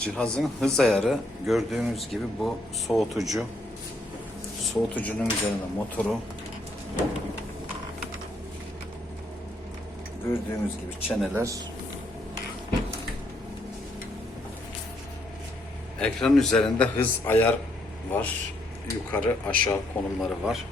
Cihazın hız ayarı gördüğünüz gibi bu soğutucu. Soğutucunun üzerinde motoru. Gördüğünüz gibi çeneler. Ekran üzerinde hız ayar var. Yukarı aşağı konumları var.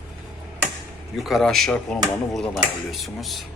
Yukarı aşağı konumlarını buradan ayarlıyorsunuz.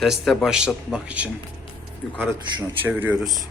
Teste başlatmak için yukarı tuşunu çeviriyoruz.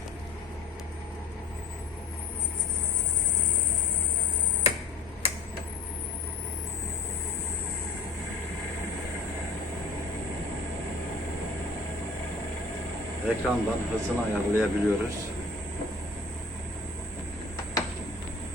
Ekrandan hızını ayarlayabiliyoruz.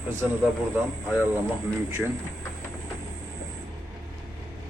Hızını da buradan ayarlamak mümkün.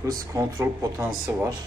Hız kontrol potansı var.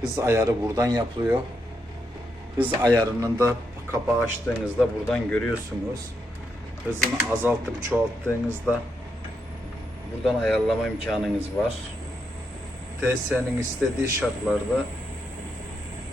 Hız ayarı buradan yapılıyor. Hız ayarının da kapağı açtığınızda buradan görüyorsunuz. Hızını azaltıp çoğalttığınızda buradan ayarlama imkanınız var. TS'nin istediği şartlarda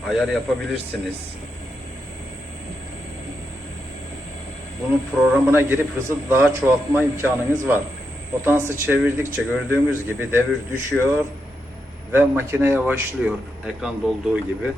ayar yapabilirsiniz. Bunun programına girip hızı daha çoğaltma imkanınız var. Potansı çevirdikçe gördüğümüz gibi devir düşüyor ve makine yavaşlıyor. Ekranda olduğu gibi.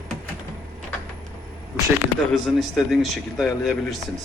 Bu şekilde hızını istediğiniz şekilde ayarlayabilirsiniz.